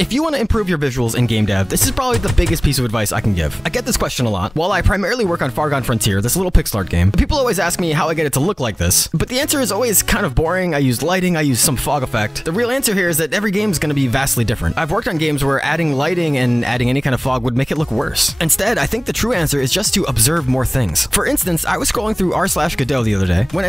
If you want to improve your visuals in game dev, this is probably the biggest piece of advice I can give. I get this question a lot. While I primarily work on Far Gone Frontier, this little pixel art game, people always ask me how I get it to look like this. But the answer is always kind of boring. I use lighting, I use some fog effect. The real answer here is that every game is going to be vastly different. I've worked on games where adding lighting and adding any kind of fog would make it look worse. Instead, I think the true answer is just to observe more things. For instance, I was scrolling through r slash Godot the other day when I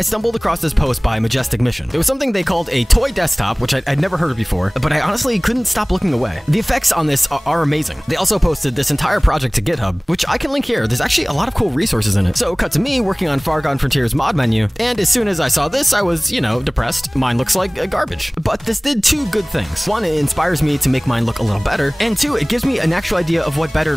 stumbled across this post by Majestic Mission. It was something they called a toy desktop, which I'd, never heard of before, but I honestly couldn't stop looking away. The effects on this are, are amazing. They also posted this entire project to GitHub, which I can link here. There's actually a lot of cool resources in it. So cut to me working on Far Gone Frontier's mod menu, and as soon as I saw this, I was, you know, depressed. Mine looks like uh, garbage. But this did two good things. One, it inspires me to make mine look a little better, and two, it gives me an actual idea of what better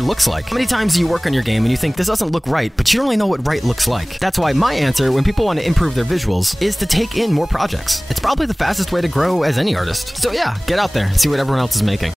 looks like. How many times do you work on your game and you think this doesn't look right, but you don't really know what right looks like? That's why my answer when people want to improve their visuals is to take in more projects. It's probably the fastest way to grow as any artist. So yeah, get out there and see what everyone else is making.